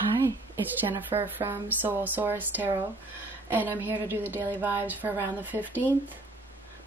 Hi, it's Jennifer from Soul Source Tarot, and I'm here to do the daily vibes for around the 15th.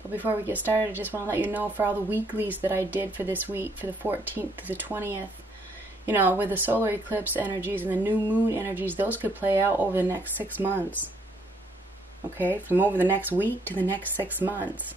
But before we get started, I just want to let you know for all the weeklies that I did for this week, for the 14th to the 20th, you know, with the solar eclipse energies and the new moon energies, those could play out over the next six months. Okay, from over the next week to the next six months.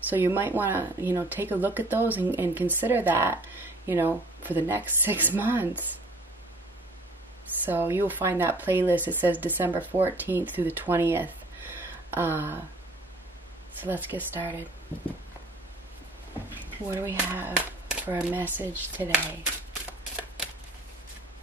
So you might want to, you know, take a look at those and, and consider that, you know, for the next six months. So you'll find that playlist. It says December 14th through the 20th. Uh, so let's get started. What do we have for a message today?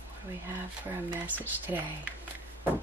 What do we have for a message today? Oh,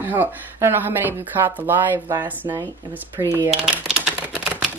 I don't know how many of you caught the live last night. It was pretty uh,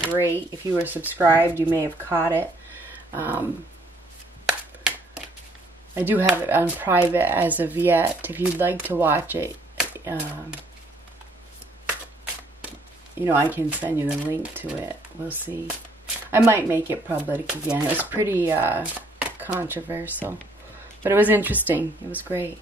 great. If you were subscribed, you may have caught it. Um, I do have it on private as of yet. If you'd like to watch it, um, you know, I can send you the link to it. We'll see. I might make it public again. It was pretty uh, controversial, but it was interesting. It was great.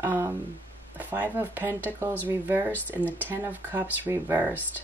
Um, the Five of Pentacles reversed and the Ten of Cups reversed.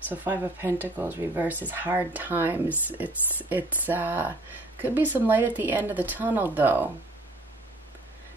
So Five of Pentacles reversed is hard times. It's it's uh, could be some light at the end of the tunnel though.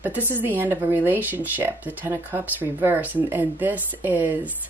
But this is the end of a relationship, the Ten of Cups reverse, and, and this is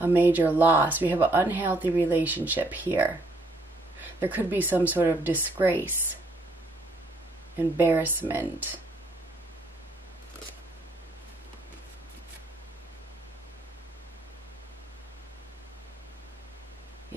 a major loss. We have an unhealthy relationship here. There could be some sort of disgrace, embarrassment.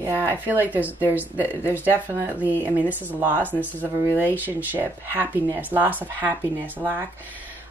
Yeah, I feel like there's there's there's definitely I mean this is loss and this is of a relationship, happiness, loss of happiness, lack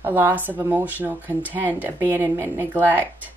a loss of emotional content, abandonment, neglect.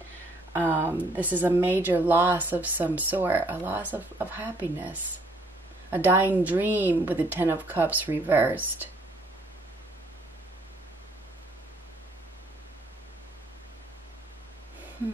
Um, this is a major loss of some sort, a loss of, of happiness. A dying dream with the Ten of Cups reversed. Hmm.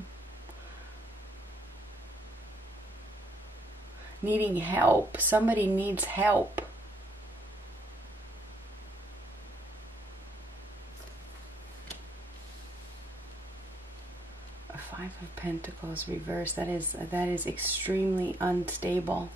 Needing help. Somebody needs help. A Five of Pentacles reversed. That is that is extremely unstable.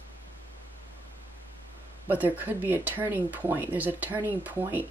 But there could be a turning point. There's a turning point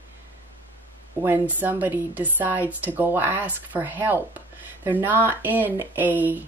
when somebody decides to go ask for help. They're not in a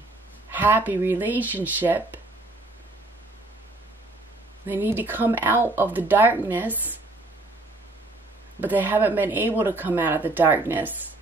happy relationship they need to come out of the darkness, but they haven't been able to come out of the darkness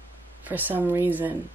for some reason.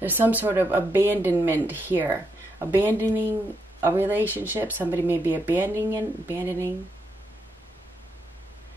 There's some sort of abandonment here. Abandoning a relationship, somebody may be abandoning abandoning.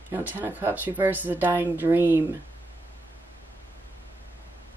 You know, Ten of Cups reverses a dying dream.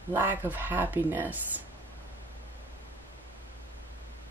Lack of happiness.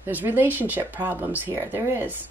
There's relationship problems here. There is.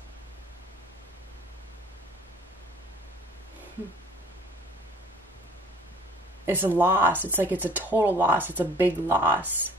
It's a loss. It's like it's a total loss. It's a big loss.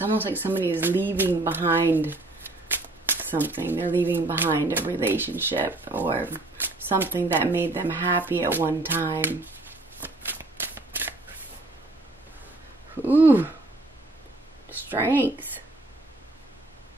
It's almost like somebody is leaving behind something. They're leaving behind a relationship or something that made them happy at one time. Ooh, strength.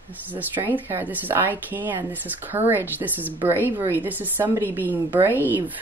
This is a strength card. This is I can. This is courage. This is bravery. This is somebody being brave.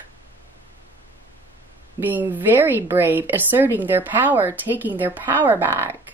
Being very brave, asserting their power, taking their power back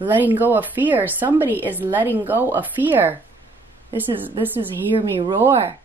letting go of fear. Somebody is letting go of fear. This is this is hear me roar.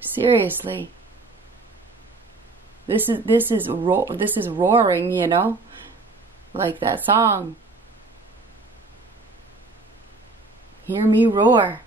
Seriously. This is this is ro- this is roaring, you know? Like that song. Hear me roar.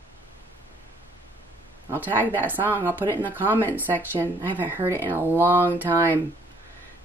I'll tag that song. I'll put it in the comment section. I haven't heard it in a long time.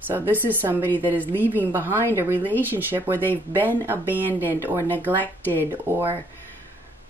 So this is somebody that is leaving behind a relationship where they've been abandoned or neglected or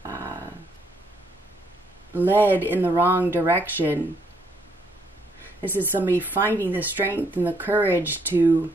uh, led in the wrong direction. This is somebody finding the strength and the courage to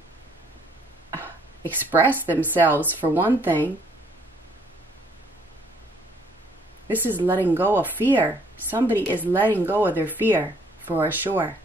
uh, express themselves, for one thing. This is letting go of fear. Somebody is letting go of their fear, for sure.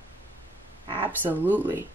Absolutely.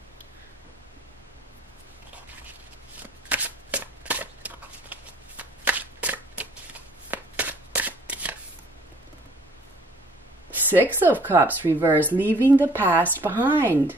Six of Cups reverse, leaving the past behind.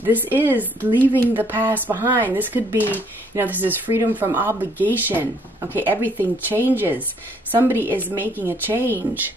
This is leaving the past behind. This could be, you know, this is freedom from obligation. Okay, everything changes. Somebody is making a change.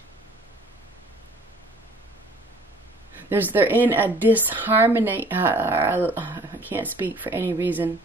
There's they're in a disharmony. Uh, uh, I can't speak for any reason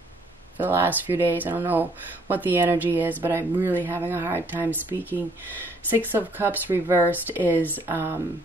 for the last few days. I don't know what the energy is, but I'm really having a hard time speaking. Six of Cups reversed is um,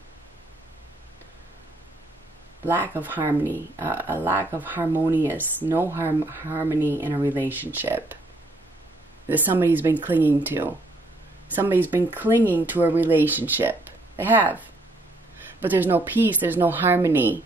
lack of harmony, uh, a lack of harmonious, no harm, harmony in a relationship that somebody's been clinging to. Somebody's been clinging to a relationship. They have. But there's no peace, there's no harmony.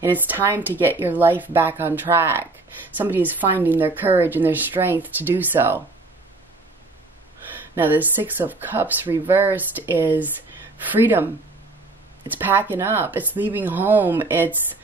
And it's time to get your life back on track. Somebody is finding their courage and their strength to do so. Now, the Six of Cups reversed is freedom it's packing up. It's leaving home. It's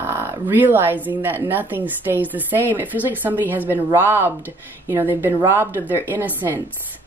uh, realizing that nothing stays the same. It feels like somebody has been robbed. You know, they've been robbed of their innocence.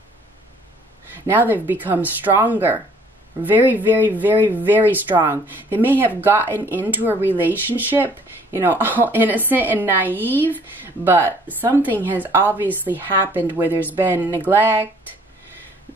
Now they've become stronger. Very, very, very, very strong. They may have gotten into a relationship, you know, all innocent and naive, but something has obviously happened where there's been neglect,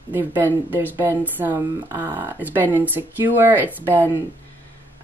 They've been there's been some uh, it's been insecure. It's been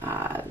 uh,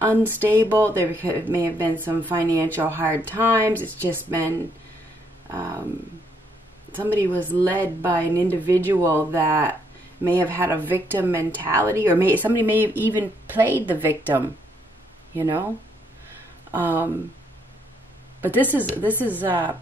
unstable. There may have been some financial hard times. It's just been um, somebody was led by an individual that may have had a victim mentality, or may somebody may have even played the victim. You know. Um, but this is this is uh,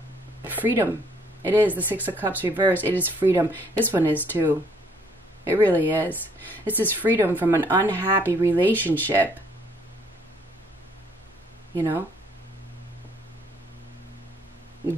freedom it is the Six of Cups reversed. It is freedom. This one is too. It really is. This is freedom from an unhappy relationship. You know?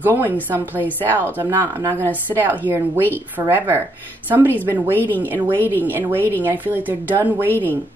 Going someplace else. I'm not I'm not gonna sit out here and wait forever. Somebody's been waiting and waiting and waiting. And I feel like they're done waiting.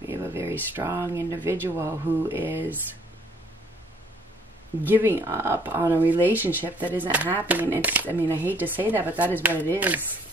We have a very strong individual who is giving up on a relationship that isn't happy. And it's, I mean, I hate to say that, but that is what it is.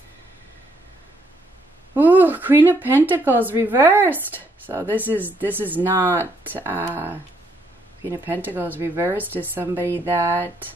Ooh, Queen of Pentacles reversed. So this is, this is not, uh, Queen of Pentacles reversed is somebody that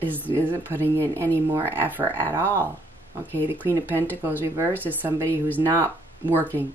is, isn't putting in any more effort at all. Okay, the Queen of Pentacles reversed is somebody who's not working.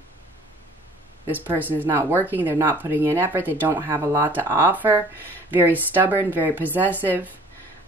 This person is not working. They're not putting in effort. They don't have a lot to offer. Very stubborn, very possessive.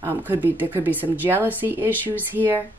Um, could be There could be some jealousy issues here.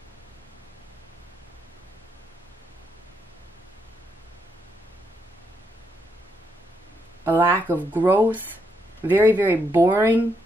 A lack of growth. Very, very boring.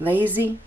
Lazy.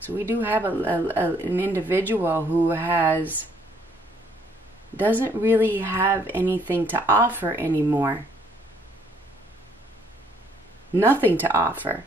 So we do have a, a, a, an individual who has doesn't really have anything to offer anymore. Nothing to offer.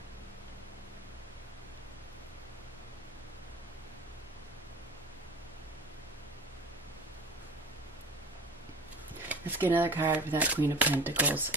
Let's get another card for that Queen of Pentacles.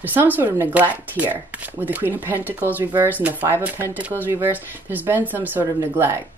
There's some sort of neglect here with the Queen of Pentacles reversed and the Five of Pentacles reversed. There's been some sort of neglect.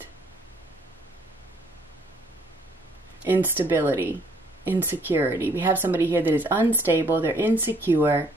Instability, insecurity. We have somebody here that is unstable, they're insecure.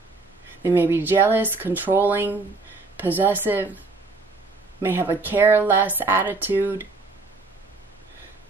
They may be jealous, controlling, possessive, may have a careless attitude.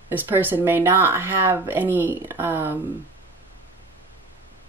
This person may not have any um,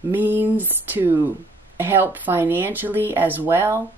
means to help financially as well.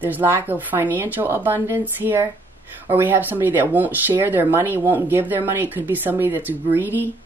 There's lack of financial abundance here. Or we have somebody that won't share their money, won't give their money. It could be somebody that's greedy,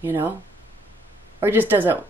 you know, or just doesn't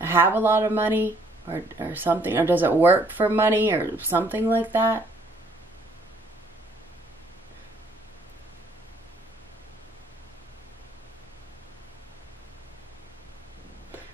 have a lot of money or, or something? Or does it work for money or something like that?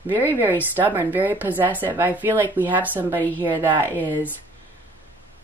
Very, very stubborn, very possessive. I feel like we have somebody here that is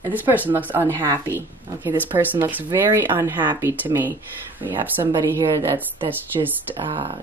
and this person looks unhappy. Okay, this person looks very unhappy to me. We have somebody here that's that's just uh,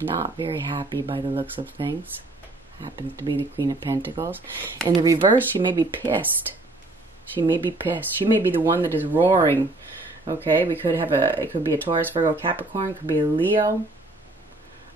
not very happy by the looks of things. Happens to be the Queen of Pentacles. In the reverse, she may be pissed. She may be pissed. She may be the one that is roaring. Okay, we could have a. It could be a Taurus, Virgo, Capricorn. Could be a Leo.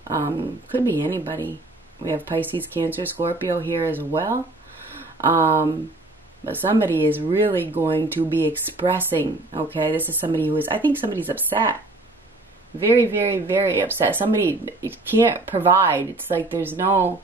Um, could be anybody. We have Pisces, Cancer, Scorpio here as well. Um, but somebody is really going to be expressing, okay? This is somebody who is, I think somebody's upset. Very, very, very upset. Somebody can't provide. It's like there's no,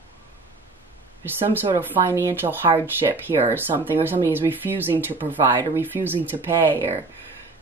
there's some sort of financial hardship here or something, or somebody is refusing to provide or refusing to pay or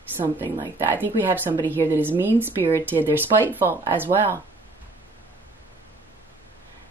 something like that. I think we have somebody here that is mean spirited. They're spiteful as well.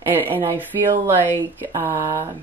And, and I feel like, uh,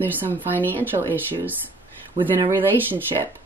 there's some financial issues within a relationship.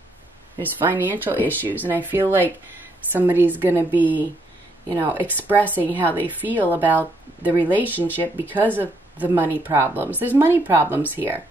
There's financial issues, and I feel like somebody's going to be, you know, expressing how they feel about the relationship because of the money problems. There's money problems here.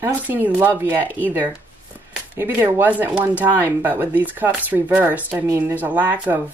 I don't see any love yet either. Maybe there wasn't one time, but with these cups reversed, I mean, there's a lack of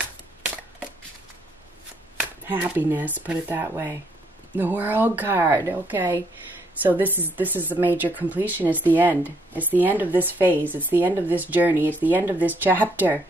happiness, put it that way. The world card, okay. So this is this is a major completion. It's the end. It's the end of this phase. It's the end of this journey. It's the end of this chapter.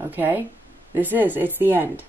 Okay? This is it's the end.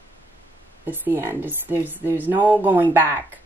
It's the end. It's there's there's no going back.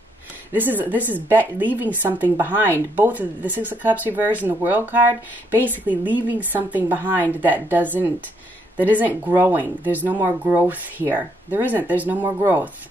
This is this is leaving something behind. Both of the Six of Cups reverse and the World card, basically leaving something behind that doesn't that isn't growing. There's no more growth here. There isn't. There's no more growth.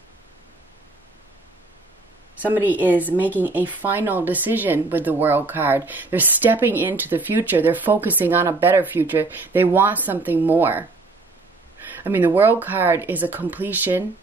Somebody is making a final decision with the world card. They're stepping into the future. They're focusing on a better future. They want something more. I mean, the world card is a completion.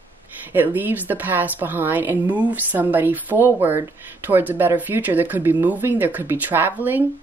It leaves the past behind and moves somebody forward towards a better future. There could be moving, there could be traveling.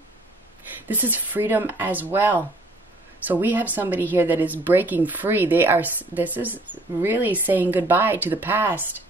This is freedom as well. So we have somebody here that is breaking free. They are this is really saying goodbye to the past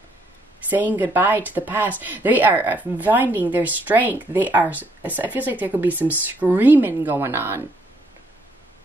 saying goodbye to the past. They are uh, finding their strength. They are, it feels like there could be some screaming going on.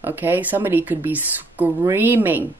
Okay, somebody could be screaming.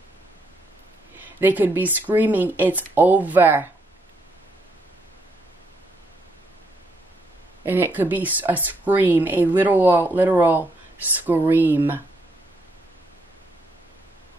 They could be screaming, it's over. And it could be a scream, a literal, literal scream.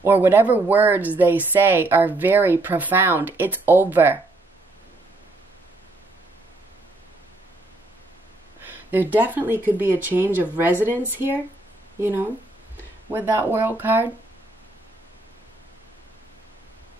Or whatever words they say are very profound. It's over. There definitely could be a change of residence here, you know, with that world card.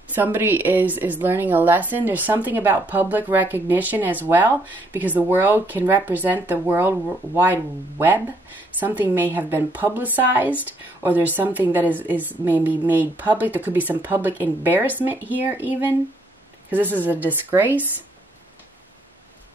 Somebody is is learning a lesson. There's something about public recognition as well because the world can represent the world wide web. Something may have been publicized or there's something that is is maybe made public. There could be some public embarrassment here even because this is a disgrace.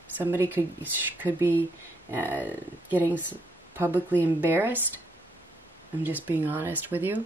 Somebody could could be uh, getting publicly embarrassed. I'm just being honest with you.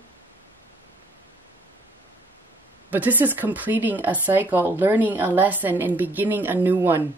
But this is completing a cycle, learning a lesson, and beginning a new one.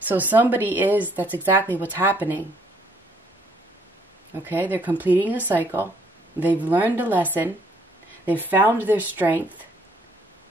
So somebody is, that's exactly what's happening. Okay, they're completing a cycle. They've learned a lesson. They've found their strength.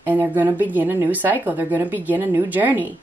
And they're going to begin a new cycle. They're going to begin a new journey.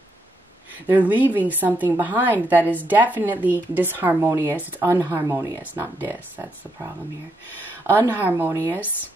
They're leaving something behind that is definitely disharmonious. It's unharmonious, not dis. That's the problem here. Unharmonious.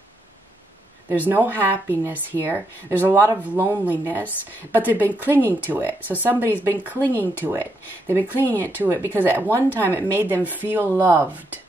There's no happiness here. There's a lot of loneliness, but they've been clinging to it. So somebody's been clinging to it. They've been clinging to it because at one time it made them feel loved.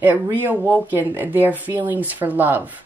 It reawoken their feelings for love.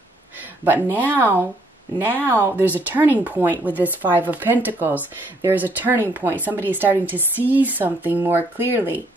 But now now there's a turning point with this Five of Pentacles. There's a turning point. Somebody is starting to see something more clearly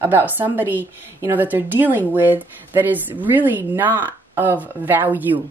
about somebody, you know, that they're dealing with that is really not of value.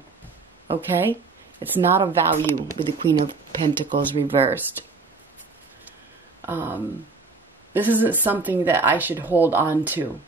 Okay? It's not of value with the Queen of Pentacles reversed. Um, this isn't something that I should hold on to.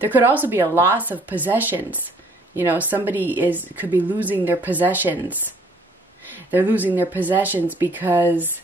There could also be a loss of possessions. You know, somebody is could be losing their possessions. They're losing their possessions because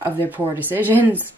of their poor decisions.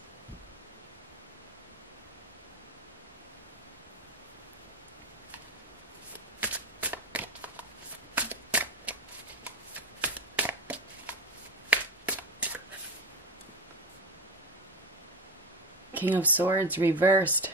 King of Swords reversed.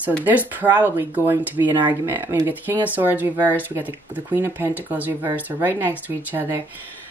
So there's probably going to be an argument. I mean, we got the King of Swords reversed. We got the, the Queen of Pentacles reversed. They're right next to each other.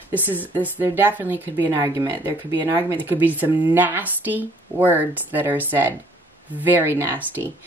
This is this. There definitely could be an argument. There could be an argument. There could be some nasty words that are said. Very nasty.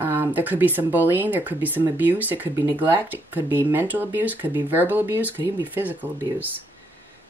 Um, there could be some bullying. There could be some abuse. It could be neglect. It could be mental abuse. Could be verbal abuse. Could even be physical abuse.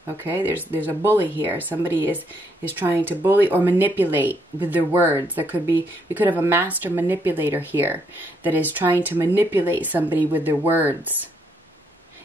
Okay, there's there's a bully here. Somebody is is trying to bully or manipulate with their words. There could be we could have a master manipulator here that is trying to manipulate somebody with their words.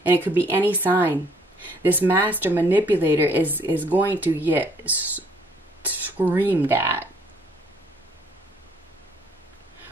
And it could be any sign. This master manipulator is is going to get screamed at.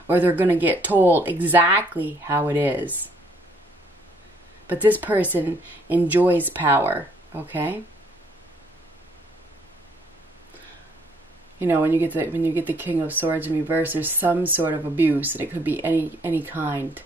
Or they're going to get told exactly how it is. But this person enjoys power Okay? You know, when you get the when you get the King of Swords in reverse, there's some sort of abuse, and it could be any any kind.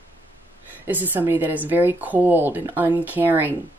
This is somebody that is very cold and uncaring.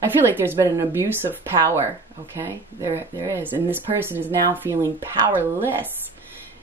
I feel like there's been an abuse of power, okay? There there is. And this person is now feeling powerless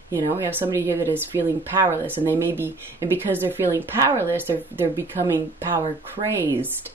you know, we have somebody here that is feeling powerless, and they may be, and because they're feeling powerless, they're they're becoming power crazed.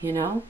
You know,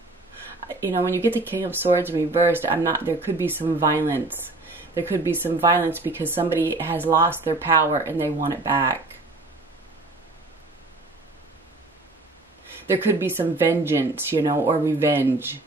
you know when you get the King of Swords reversed, I'm not. There could be some violence. There could be some violence because somebody has lost their power and they want it back. There could be some vengeance, you know, or revenge.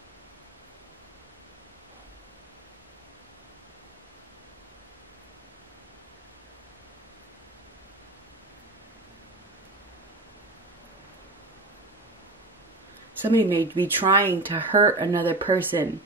Somebody may be trying to hurt another person.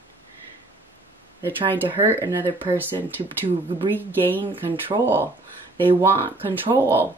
They're trying to hurt another person to, to regain control. They want control.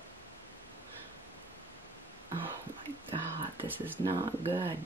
Oh my God, this is not good.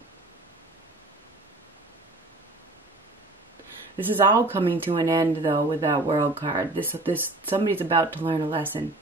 This is all coming to an end though with that world card. This this somebody's about to learn a lesson.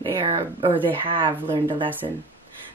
They are or they have learned a lesson.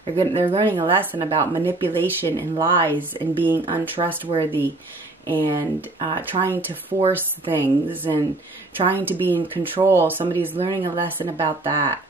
They're, they're learning a lesson about manipulation and lies and being untrustworthy and uh, trying to force things and trying to be in control. Somebody's learning a lesson about that.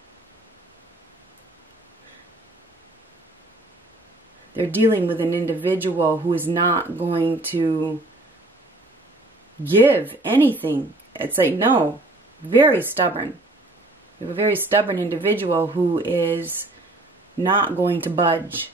They're dealing with an individual who is not going to give anything. It's like, no, very stubborn. You have a very stubborn individual who is not going to budge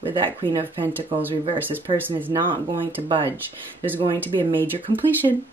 with that Queen of Pentacles reverse. This person is not going to budge. There's going to be a major completion.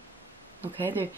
Okay, there,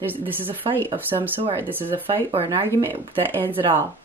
there's, this is a fight of some sort. This is a fight or an argument that ends it all.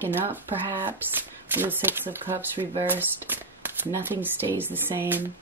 Packing up, perhaps, with the Six of Cups reversed. Nothing stays the same.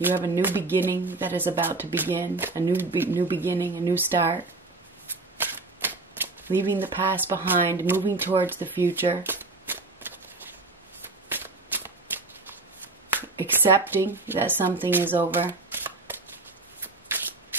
You have a new beginning that is about to begin, a new be new beginning, a new start. Leaving the past behind, moving towards the future. Accepting that something is over.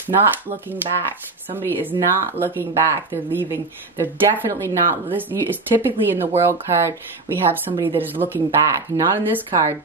Not looking back. Somebody is not looking back. They're leaving. They're definitely not. This is typically in the world card. We have somebody that is looking back. Not in this card.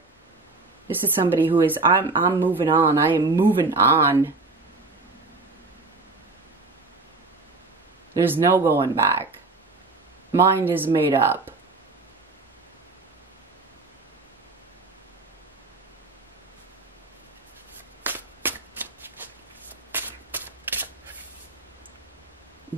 This is somebody who is. I'm. I'm moving on. I am moving on. There's no going back. Mind is made up.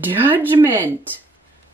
Judgment.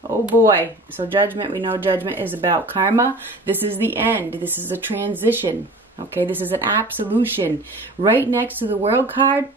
Oh boy. So judgment, we know judgment is about karma. This is the end. This is a transition. Okay, this is an absolution. Right next to the world card,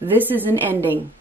this is an ending.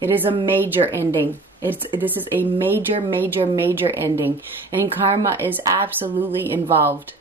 It is a major ending. It's this is a major, major, major ending. And karma is absolutely involved.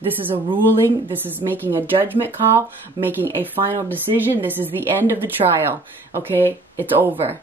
This is a ruling. This is making a judgment call, making a final decision. This is the end of the trial. Okay? It's over.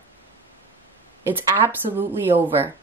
It's absolutely over.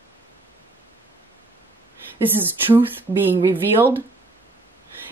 This is truth being revealed.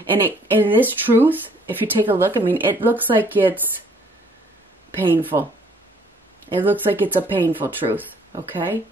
And it, and this truth, if you take a look, I mean, it looks like it's painful. It looks like it's a painful truth, okay?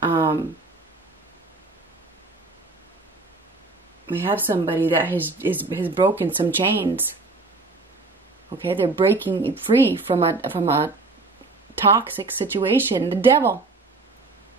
Um, we have somebody that has is, has broken some chains. Okay, they're breaking free from a from a toxic situation. The devil.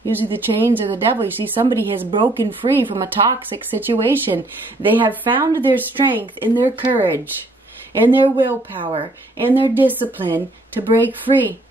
Usually the chains are the devil. You see, somebody has broken free from a toxic situation. They have found their strength in their courage, in their willpower, in their discipline to break free.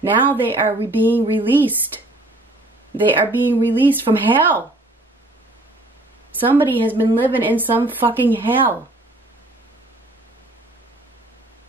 Now they are being released. They are being released from hell. Somebody has been living in some fucking hell.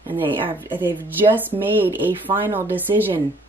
And they are they've just made a final decision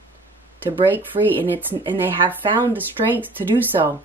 to break free and it's and they have found the strength to do so.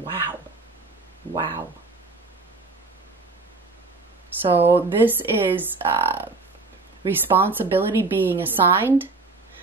Wow. Wow. So this is uh, responsibility being assigned.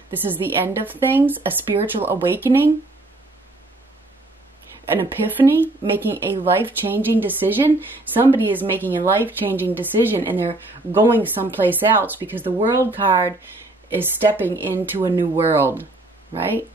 This is the end of things, a spiritual awakening, an epiphany, making a life changing decision. Somebody is making a life changing decision and they're going someplace else because the world card is stepping into a new world, right?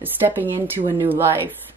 It's stepping into a new life.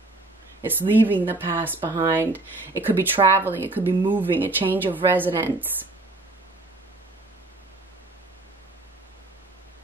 It's leaving the past behind. It could be traveling, it could be moving, a change of residence.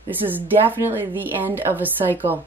This is definitely the end of a cycle.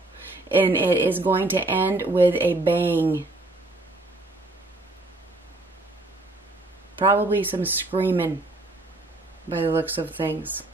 And it is going to end with a bang. Probably some screaming by the looks of things.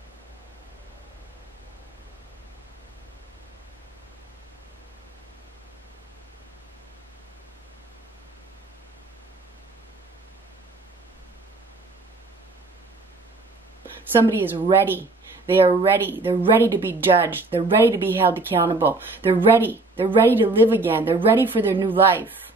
Somebody is ready they are ready. They're ready to be judged. They're ready to be held accountable. They're ready. They're ready to live again. They're ready for their new life.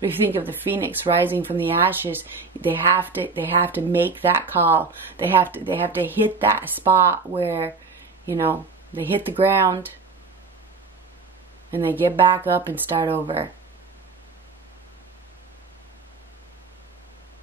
You think of the phoenix rising from the ashes, they have to they have to make that call. They have to they have to hit that spot where, you know, they hit the ground and they get back up and start over.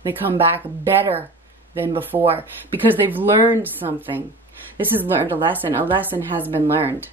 They come back better than before because they've learned something. This has learned a lesson. A lesson has been learned.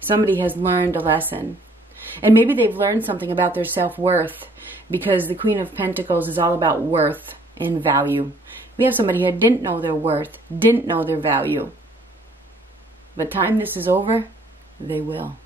Somebody has learned a lesson. And maybe they've learned something about their self worth because the Queen of Pentacles is all about worth and value. We have somebody who didn't know their worth, didn't know their value. But time this is over, they will.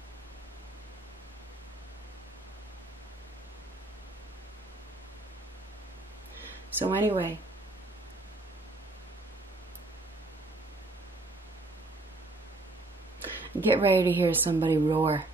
So, anyway, get ready to hear somebody roar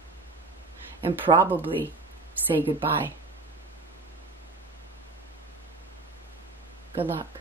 and probably say goodbye. Good luck.